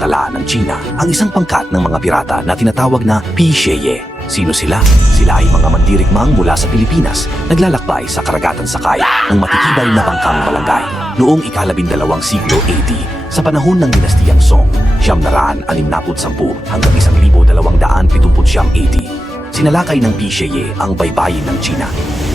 tala ng China ang isang pangkat ng mga pirata na tinatawag na Pisheye. Sino sila? Sila ay mga mandirigmang mula sa Pilipinas, naglalakbay sa karagatan sakay ng matitibay na bangkang balangay. Noong ikalabindalawang siglo AD, sa panahon ng dinastiyang Song, siyam na raan anim naput sampu hanggang isang libo dalawang daan pitumput siyam AD. Sinalakay ng Pisheye ang baybayin ng China.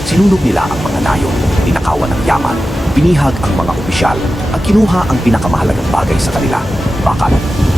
Sinunog nila ang mga nayon, ninakawan ng yaman, binihag ang mga opisyal at kinuha ang pinakamahalagang bagay sa kanila, bakal.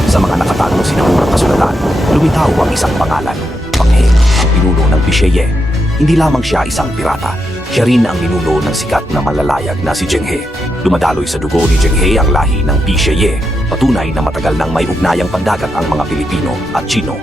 Sa mga nakatagong sinamurang kasulatan, lumitaw ang isang pangalan, Panghe, ang pinuno ng Pisheye. Hindi lamang siya isang pirata, siya rin ang ninuno ng sikat na malalayag na si Zhenghe. Dumadaloy sa dugo ni Zhenghe ang lahi ng Pisheye, patunay na matagal nang may ugnayang pandagat ang mga Pilipino at Chino.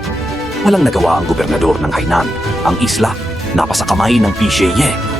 Walang nagawa ang gobernador ng Hainan, ang isla, napasakamay ng Pisheye.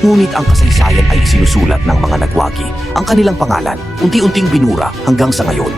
Ngunit ang kasaysayan ay sinusulat ng mga nagwagi. Ang kanilang pangalan, unti-unting binura hanggang sa ngayon.